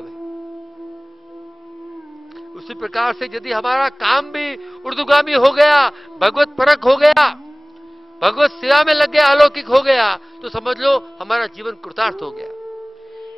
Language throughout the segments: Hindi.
मतलब है। उसी प्रकार से यदि हमारा काम भी उर्दुगामी हो गया, भगवत परक हो गया, भगवत सेवा में लग गया, अलौकिक हो गया तो समझ लो हमारा जीवन कृतार्थ हो गया।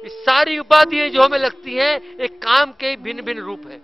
इस सारी उपाधियाँ जो हमें लगती हैं, एक काम के भिन्न भिन्न रूप है।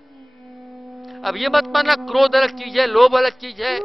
अब ये मत मानना, क्रोध अलग चीज़ है, लोभ अलग चीज़ है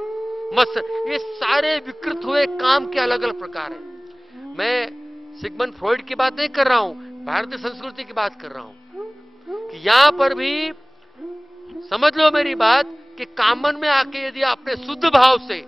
मत ये सारे विकृत हुए काम के अलग अलग प्रकार हैं। मैं सिगमन फ्रॉइड की बात नहीं कर रहा हूँ, भारतीय संस्कृति की बात कर रहा हूँ। कि यहाँ पर भी, समझ लो मेरी बात, कि कामन में आके यदि आपने शुद्ध भाव से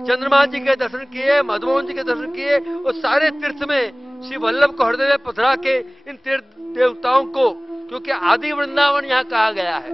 चंद्रमा जी के दर्शन किए मधुमोहन जी के दर्शन किए, और सारे तीर्थ में श्री वल्लभ को हृदय पथरा के इन तीर्थ देवताओं को, क्योंकि आदि वृंदावन यहाँ कहा गया है।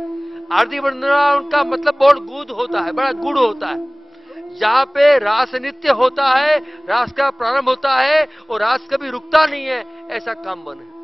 आदि वृंदावन का मतलब बहुत गुद होता है, बड़ा गुड़ होता है। जहाँ पे रास नित्य होता है, रास का प्रारंभ होता है, और रास कभी रुकता नहीं है, ऐसा काम बन है।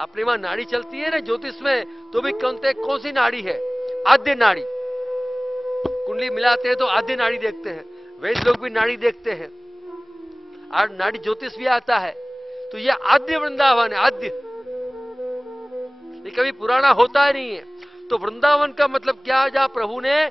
अपनी वहाँ नाड़ी चलती है ना ज्योतिष में तो भी कौन कौन सी नाड़ी है? आद्य नाड़ी। कुंडली मिलाते हैं तो आद्य नाड़ी देखते हैं। वैद लोग भी नाड़ी देखते हैं। और नाड़ी ज्योतिष भी आता है। तो यह आद्य वृंदावन है, आद्य। कभी पुराना होता ही नहीं है। तो वृंदावन का मतलब क्या जहाँ प्रभु ने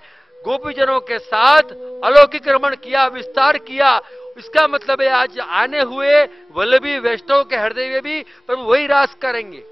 गोपीजनों के साथ अलौकिक रमण किया, विस्तार किया इसका मतलब है, आज आने हुए वल्लभी वैष्णव के हृदय में भी प्रभु वही रास करेंगे,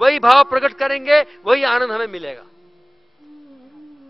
वही भाव प्रकट करेंगे, वही आनंद हमें मिलेगा।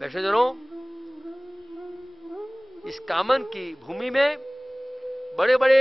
वैष्णवजनों, इस कामन की भूमि में बड़े बड़े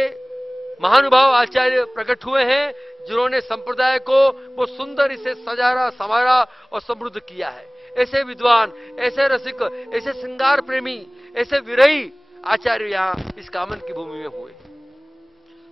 महानुभाव आचार्य प्रकट हुए हैं, जिन्होंने संप्रदाय को वो सुंदर इसे सजारा, संवारा और समृद्ध किया है। ऐसे विद्वान, ऐसे रसिक, ऐसे श्रृंगार प्रेमी, ऐसे विरही आचार्य यहाँ इस कामन की भूमि में हुए।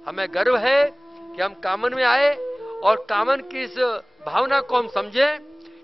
हमें गर्व है कि हम कामन में आए और कामन की इस भावना को हम समझे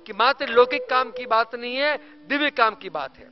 कि मात्र लौकिक काम की बात नहीं है, दिव्य काम की बात है।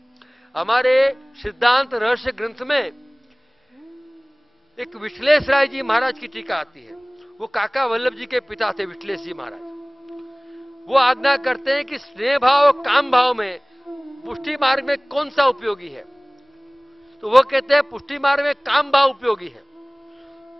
हमारे सिद्धांत रहस्य ग्रंथ में एक विश्लेष राय जी महाराज की टीका आती है। वो काका वल्लभ जी के पिता थे विश्लेष जी महाराज। वो आज्ञा करते हैं कि स्नेह भाव और काम भाव में, पुष्टि मार्ग में कौन सा उपयोगी है? तो वो कहते हैं, पुष्टि मार्ग में काम भाव उपयोगी है।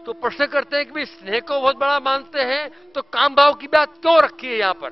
तो प्रश्न करते हैं कि स्नेह को बहुत बड़ा मानते हैं तो काम भाव की बात क्यों रखी है यहाँ पर?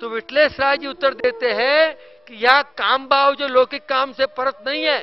तो विटलेश राय जी उत्तर देते हैं कि यह काम भाव जो लौकिक काम से परत नहीं है।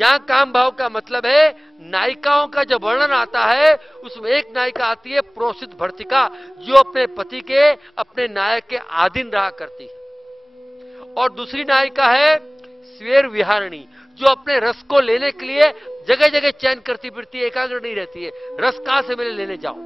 यहाँ काम भाव का मतलब है, नायिकाओं का जो वर्णन आता है, उसमें एक नायिका आती है, प्रोसित भर्तिका, जो अपने पति के, अपने नायक के आधीन रहा करती है। और दूसरी नायिका है, स्वेर विहारणी। जो अपने रस को लेने के लिए जगह जगह चयन करती फिरती एकाग्र नहीं रहती है। रस कहाँ से मेरे लेने जाओ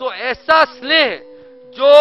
तो ऐसा स्नेह जो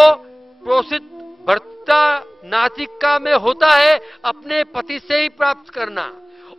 प्रोसित भर्ता नाचिका में होता है, अपने पति से ही प्राप्त करना।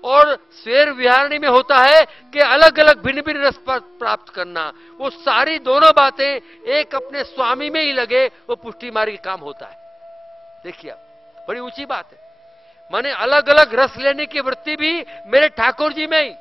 और शेर विहारणी में होता है कि अलग अलग भिन्न भिन्न रस प्राप्त करना। वो सारी दोनों बातें एक अपने स्वामी में ही लगे, वो पुष्टि मार्ग काम होता है। देखिए बड़ी ऊँची बात है। माने अलग अलग रस लेने की वृत्ति भी मेरे ठाकुर जी में ही।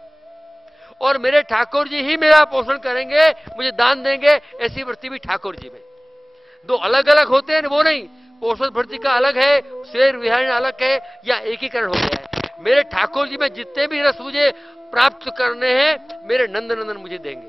और मेरे ठाकुर जी ही मेरा पोषण करेंगे, मुझे दान देंगे, ऐसी वृत्ति भी ठाकुर जी में। दो अलग अलग होते हैं, वो नहीं। पोषण भर्ती का अलग है, शेर विहारण अलग है, या एकीकरण हो गया है। मेरे ठाकुर जी में जितने भी रस मुझे प्राप्त करने हैं, मेरे नंद नंदन मुझे देंगे।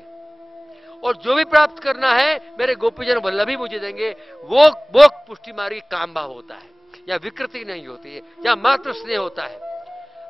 और जो भी प्राप्त करना है, मेरे गोपीजन वल्लभी मुझे देंगे। वो वो पुष्टि मार्गी काम भाव होता है। या विकृति नहीं होती है, या मात्र स्नेह होता है।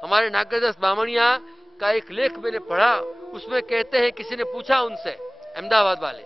हमारे नागरदास बामणिया का एक लेख मैंने पढ़ा, उसमें कहते हैं, किसी ने पूछा उनसे, अहमदाबाद वाले,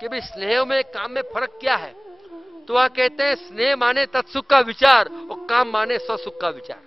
कि भाई स्नेह में, काम में फ़र्क क्या है? तो वह कहते हैं, स्नेह माने तत्सुख का विचार और काम माने ससुख का विचार।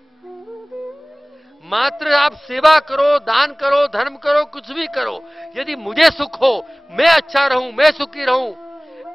मात्र आप सेवा करो, दान करो, धर्म करो, कुछ भी करो, यदि मुझे सुख हो, मैं अच्छा रहूँ, मैं सुखी रहूँ,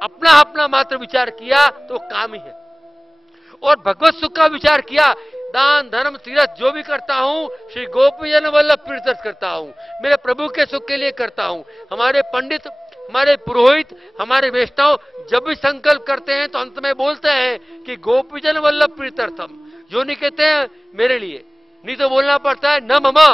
अपना अपना मात्र विचार किया तो काम ही है। और भगवत सुख का विचार किया, दान, धर्म, तीर्थ जो भी करता हूँ, श्री गोपीजन वल्लभ तीर्थ करता हूँ, मेरे प्रभु के सुख के लिए करता हूँ। हमारे पंडित, हमारे पुरोहित, हमारे वैष्णव जब भी संकल्प करते हैं तो अंत में बोलते हैं कि गोपीजन वल्लभ प्रीतर्थम जो नहीं कहते हैं, मेरे लिए। नहीं तो बोलना पड़ता है, न ममा।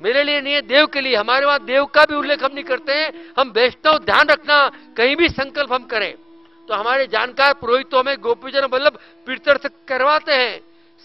मेरे लिए नहीं है, देव के लिए। हमारे वहाँ देव का भी उल्लेख हम नहीं करते हैं। हम वैष्णव ध्यान रखना, कहीं भी संकल्प हम करें। तो हमारे जानकार पुरोहित हमें गोपीजन वल्लभ तीर्थ करवाते हैं।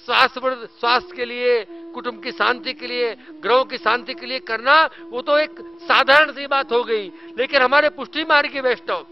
स्वास्थ्य स्वास्थ्य के लिए, कुटुंब की शांति के लिए, ग्रहों की शांति के लिए करना, वो तो एक साधारण सी बात हो गई। लेकिन हमारे पुष्टि मार्ग के वैष्णव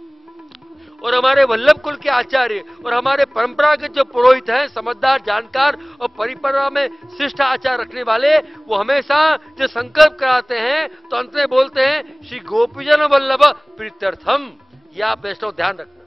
और हमारे वल्लभ कुल के आचार्य और हमारे परंपरागत जो पुरोहित हैं, समझदार, जानकार और परिपरा में शिष्ट आचार रखने वाले, वो हमेशा जो संकल्प कराते हैं तो अंत में बोलते हैं, श्री गोपीजन वल्लभ प्रीत्यर्थम। यह आप वैष्णव ध्यान रखना।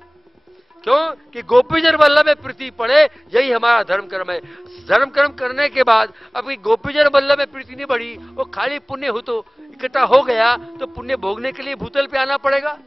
क्यों? कि गोपीजन वल्लभ में प्रीति पड़े, यही हमारा धर्म कर्म है। धर्म कर्म करने के बाद अभी गोपीजन वल्लभ में प्रीति नहीं बढ़ी, वो खाली पुण्य हो तो इकट्ठा हो गया तो पुण्य भोगने के लिए भूतल पे आना पड़ेगा।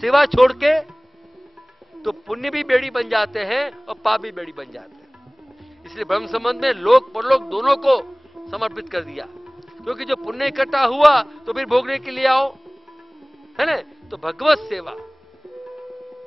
सेवा छोड़ के तो पुण्य भी बेड़ी बन जाते हैं और पाप भी बेड़ी बन जाते हैं। इसलिए ब्रह्म संबंध में लोक, परलोक दोनों को समर्पित कर दिया। क्योंकि जो पुण्य इकट्ठा हुआ तो फिर भोगने के लिए आओ। है ना? तो भगवत सेवा।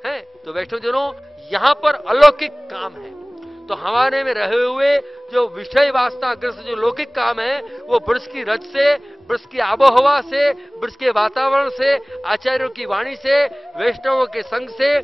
है तो वैष्णवजनों, यहाँ पर अलौकिक काम है। तो हमारे में रहे हुए जो विषय वास्ता ग्रस्त जो लौकिक काम है, वो वृक्ष की रज से, वृक्ष की आबोहवा से, वृक्ष के वातावरण से, आचार्यों की वाणी से, वैष्णवों के संग से,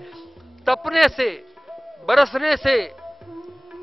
तपने से, बरसने से,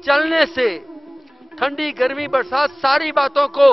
चलने से, ठंडी, गर्मी, बरसात, सारी बातों को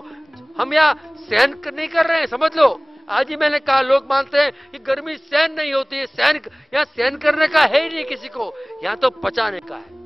हम यहाँ सहन नहीं कर रहे हैं, समझ लो। आज ही मैंने कहा, लोग मानते हैं कि गर्मी सहन नहीं होती है। सहन यहाँ सहन करने का है ही नहीं किसी को। यहाँ तो पचाने का है।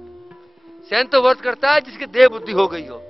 सहन तो वर्त करता है जिसकी देह बुद्धि हो गई हो।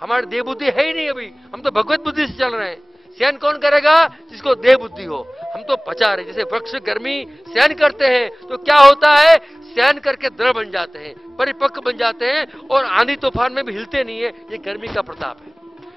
हमारी देह बुद्धि है ही नहीं अभी। हम तो भगवत बुद्धि से चल रहे हैं। सहन कौन करेगा जिसको देह बुद्धि हो? हम तो पचा रहे जैसे वृक्ष, गर्मी, सहन करते हैं तो क्या होता है? सहन करके दृढ़ बन जाते हैं, परिपक्व बन जाते हैं और आंधी तूफ़ान में भी हिलते नहीं है। ये गर्मी का प्रताप है।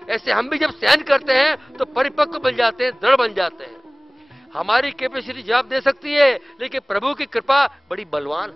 ऐसे हम भी जब सहन करते हैं तो परिपक्व बन जाते हैं, दृढ़ बन जाते हैं। हमारी कैपेसिटी जवाब दे सकती है, लेकिन प्रभु की कृपा बड़ी बलवान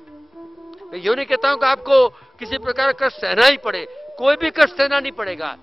मैं यू नहीं कहता हूँ कि आपको किसी प्रकार का कष्ट सहना ही पड़े, कोई भी कष्ट सहना नहीं पड़ेगा।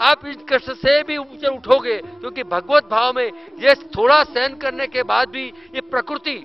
आप इस कष्ट से भी ऊँचे उठोगे, क्योंकि भगवत भाव में ये थोड़ा सहन करने के बाद भी ये प्रकृति,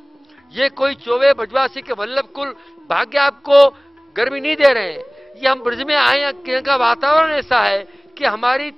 ये कोई चौवे भजवासी के वल्लभ कुल भाग्य आपको गर्मी नहीं दे रहे हैं। ये हम ब्रज में आए का वातावरण ऐसा है कि हमारी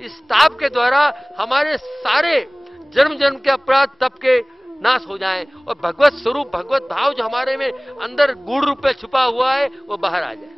इस ताप के द्वारा हमारे सारे जन्म जन्म के अपराध तप के नाश हो जाएँ और भगवत स्वरूप, भगवत भाव जो हमारे में अंदर गुड़ रूप में छुपा हुआ है, वो बाहर आ जाए।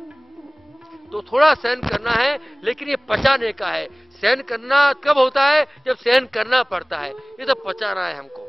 तो थोड़ा सहन करना है, लेकिन ये पचाने का है। सहन करना कब होता है? जब सहन करना पड़ता है। ये तो पचाना है हमको।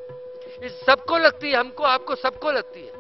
ये सबको लगती है, हमको, आपको सबको लगती है।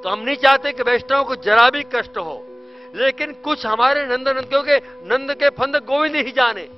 तो हम नहीं चाहते कि वैष्णव को जरा भी कष्ट हो। लेकिन कुछ हमारे नंद नंदियों के नंद के फंद गोविंद ही जाने।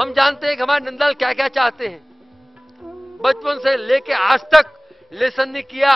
हम जानते हैं कि हमारे नंदलाल क्या क्या चाहते हैं। बचपन से लेके आज तक लेसन नहीं किया।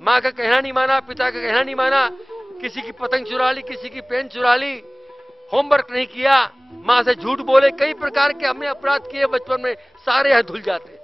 माँ का कहना नहीं माना, पिता का कहना नहीं माना, किसी की पतंग चुरा ली, किसी की पेन चुरा ली होमवर्क नहीं किया। माँ से झूठ बोले, कई प्रकार के हमने अपराध किए बचपन में, सारे यहाँ धुल जाते।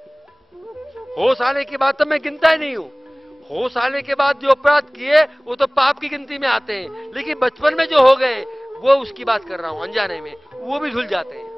होश आने की बात तो मैं गिनता ही नहीं हूँ। होश आने के बाद जो अपराध किए, वो तो पाप की गिनती में आते हैं। लेकिन बचपन में जो हो गए, वो उसकी बात कर रहा हूँ, अनजाने में। वो भी धुल जाते हैं।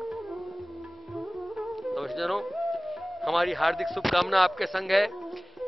तो हमारी हार्दिक शुभकामना आपके संग है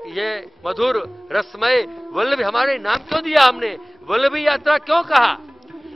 ये मधुर, रसमय, वल्लभ, हमारे नाम क्यों दिया हमने? वल्लभी यात्रा क्यों कहा?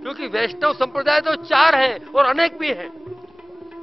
क्योंकि वैष्णव संप्रदाय तो चार हैं और अनेक भी हैं।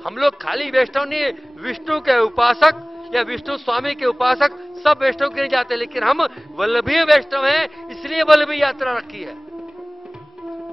हम लोग खाली वैष्णव नहीं, विष्णु के उपासक या विष्णु स्वामी के उपासक सब वैष्णव के नहीं जाते हैं, लेकिन हम वल्लभीय वैष्णव हैं, इसलिए वल्लभी यात्रा रखी है।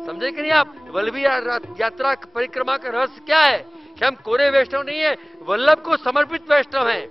समझे कि नहीं आप? वल्लभी यात्रा परिक्रमा का रहस्य क्या है? कि हम कोरे वैष्णव नहीं है, वल्लभ को समर्पित वैष्णव है।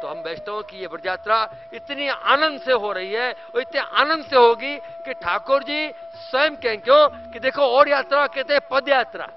तो हम वैष्णवों की ये व्रत यात्रा इतनी आनंद से हो रही है, और इतने आनंद से होगी कि ठाकुर जी स्वयं कहें क्यों? कि देखो, और यात्रा कहते हैं पद यात्रा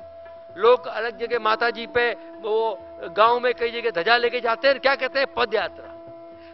लोग अलग जगह माता जी पे, वो गाँव में कई जगह ध्वजा लेके जाते हैं, क्या कहते हैं? पद यात्रा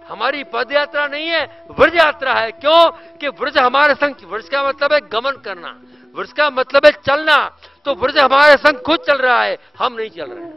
हमारी पद यात्रा नहीं है, व्रज यात्रा है। क्यों? कि व्रज हमारे संग, व्रज का मतलब है गमन करना। व्रज का मतलब है चलना। तो व्रज हमारे संग खुद चल रहा है, हम नहीं चल रहे।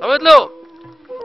समझ लो?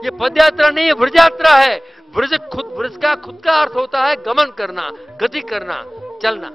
ये पद यात्रा नहीं है व्रज यात्रा है। व्रज खुद, व्रज का खुद का अर्थ होता है गमन करना, गति करना, चलना।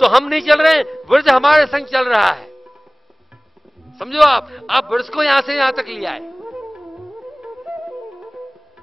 तो हम नहीं चल रहे, व्रज हमारे संग चल रहा है। समझो आप? आप व्रज को यहाँ से यहाँ तक लिया है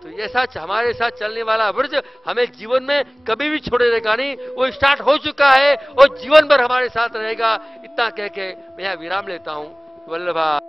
तो ये सच, हमारे साथ चलने वाला वृज हमें जीवन में कभी भी छोड़े रहेगा नहीं। वो स्टार्ट हो चुका है और जीवन भर हमारे साथ रहेगा। इतना कह के मैं यहाँ विराम लेता हूँ। वल्लभा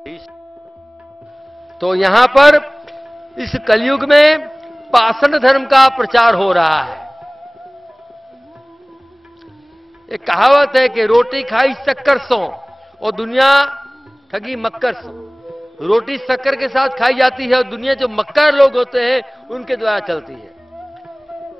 तो यहाँ पर इस कलयुग में पाषण धर्म का प्रचार हो रहा है। एक कहावत है कि रोटी खाई चक्कर सो और दुनिया ठगी मक्कर सो। रोटी शक्कर के साथ खाई जाती है और दुनिया जो मक्कार लोग होते हैं, उनके द्वारा चलती है।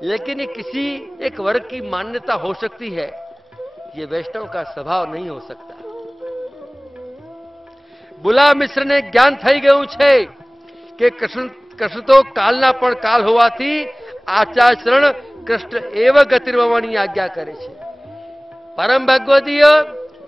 लेकिन ये किसी एक वर्ग की मान्यता हो सकती है, ये वैष्णव का स्वभाव नहीं हो सकता। बुला मिश्र ने ज्ञान થઈ ગયું कृष्ण कृष्ण કૃષ્ણ કૃષ્ણ તો पर काल કાલ थी આચાચરણ कृष्ण एवं ગતિર્વવાની आज्ञा करे परम भगवती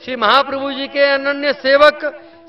श्री महाप्रभु जी के अनन्य सेवक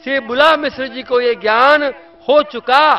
श्री बुला मिश्र जी को यह ज्ञान हो चुका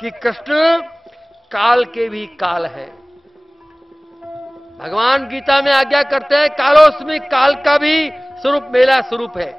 कि कृष्ण काल के भी काल है। भगवान गीता में आज्ञा करते हैं, कालोस्मी काल का भी स्वरूप, मेला स्वरूप है।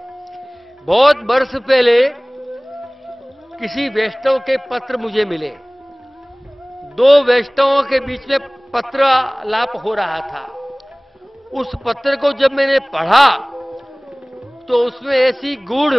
बहुत वर्ष पहले किसी वैष्णव के पत्र मुझे मिले। दो वैष्णवों के बीच में पत्र लाप हो रहा था। उस पत्र को जब मैंने पढ़ा तो उसमें ऐसी गूढ़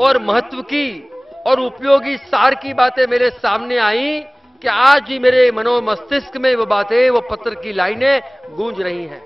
और महत्व की और उपयोगी सार की बातें मेरे सामने आई कि आज भी मेरे मनोमस्तिष्क में वो बातें, वो पत्र की लाइनें गूंज रही हैं।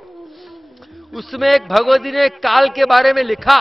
उसमें एक भगवती ने काल के बारे में लिखा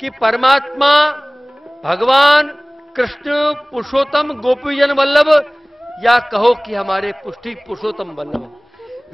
कि परमात्मा, भगवान, कृष्ण, पुरुषोत्तम, गोपीजन वल्लभ, या कहो कि हमारे पुष्टि पुरुषोत्तम वल्लभ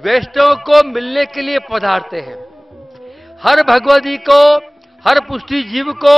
वैष्णव को मिलने के लिए पधारते हैं। हर भगवती को हर पुष्टि जीव को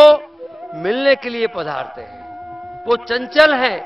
मिलने के लिए पधारते हैं। वो चंचल हैं।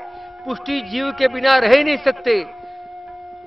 पुष्टि जीव के बिना रह ही नहीं सकते।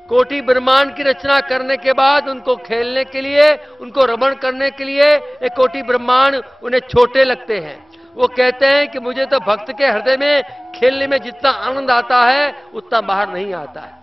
कोटि ब्रह्मांड की रचना करने के बाद उनको खेलने के लिए, उनको रमण करने के लिए एक कोटि ब्रह्मांड उन्हें छोटे लगते हैं। वो कहते हैं कि मुझे तो भक्त के हृदय में खेलने में जितना आनंद आता है, उतना बाहर नहीं आता है।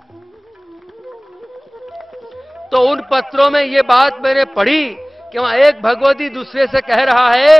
तो उन पत्रों में ये बात मैंने पढ़ी कि वहाँ एक भगवती दूसरे से कह रहा है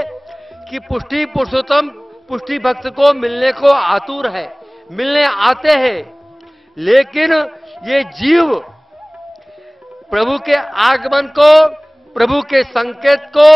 कि पुष्टि पुरुषोत्तम, पुष्टि भक्त को मिलने को आतुर है, मिलने आते हैं। लेकिन ये जीव प्रभु के आगमन को, प्रभु के संकेत को,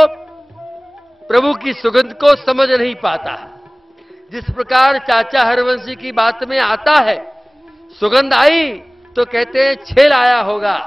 प्रभु की सुगंध को समझ नहीं पाता जिस प्रकार चाचा हरवंशी की बात में आता है, सुगंध आई तो कहते हैं, छेल आया होगा।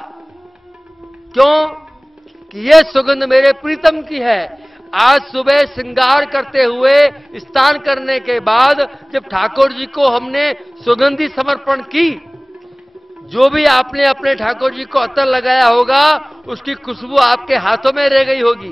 क्यों? कि यह सुगंध मेरे प्रीतम की है। आज सुबह श्रृंगार करते हुए, स्नान करने के बाद जब ठाकुर जी को हमने सुगंधी समर्पण की, जो भी आपने अपने ठाकुर जी को अतर लगाया होगा, उसकी खुशबू आपके हाथों में रह गई होगी।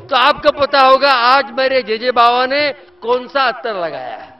तो आपको पता होगा, आज मेरे जेजे बाबा ने कौन सा अतर लगाया है,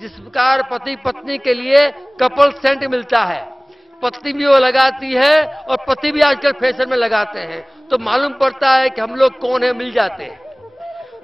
जिस प्रकार पति पत्नी के लिए कपल सेंट मिलता है। पत्नी भी वो लगाती है और पति भी आजकल फ़ैशन में लगाते हैं। तो मालूम पड़ता है कि हम लोग कौन है, मिल जाते हैं।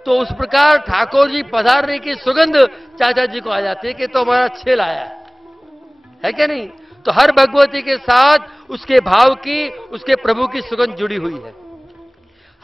तो उस प्रकार ठाकुर जी पधारने की सुगंध चाचा जी को आ जाती है कि तो हमारा छेल आया है। क्या नहीं? तो हर भगवती के साथ उसके भाव की, उसके प्रभु की सुगंध जुड़ी हुई है।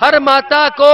हर माता को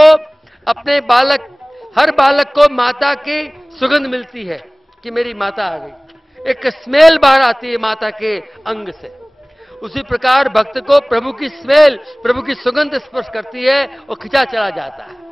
अपने बालक, हर बालक को माता की सुगंध मिलती है कि मेरी माता आ गई। एक स्मेल बाहर आती है माता के अंग से। उसी प्रकार भक्त को प्रभु की स्मेल, प्रभु की सुगंध स्पर्श करती है और खिंचा चला जाता है।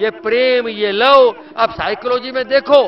ये प्रेम, ये लव, आप साइकोलॉजी में देखो,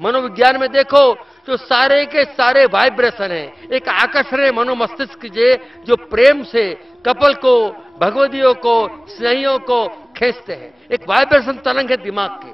मनोविज्ञान में देखो तो सारे के सारे वाइब्रेशन है, एक आकर्षण है मनोमस्तिष्क जे जो प्रेम से कपल को, भगवदियों को, स्नेहियों को खींचते हैं। एक वाइब्रेशन तरंग है दिमाग की।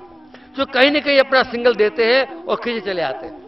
जो कहीं ना कहीं अपना सिंगल देते हैं और खींचे चले आते हैं।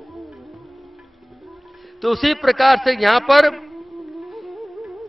तो उसी प्रकार से यहाँ पर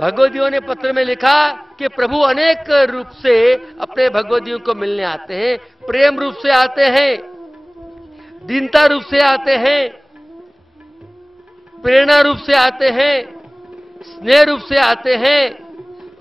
भगवदियों ने पत्र में लिखा कि प्रभु अनेक रूप से अपने भगवदियों को मिलने आते हैं, प्रेम रूप से आते हैं, दीनता रूप से आते हैं, प्रेरणा रूप से आते हैं, स्नेह रूप से आते हैं,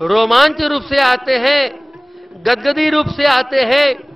रोमांच रूप से आते हैं, गदगदी रूप से आते हैं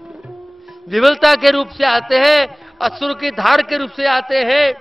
विवलता के रूप से आते हैं, असुर की धार के रूप से आते हैं।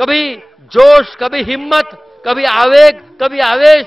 कभी जोश, कभी हिम्मत, कभी आवेग, कभी आवेश।